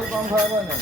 তাহাল কম খাওয়াবো না।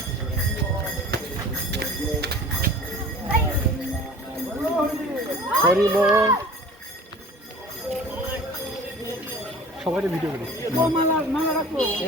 সবাই ভিডিও করি।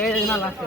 এই মালা আছে। আছে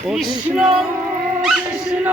কৃষ্ণ কৃষ্ণ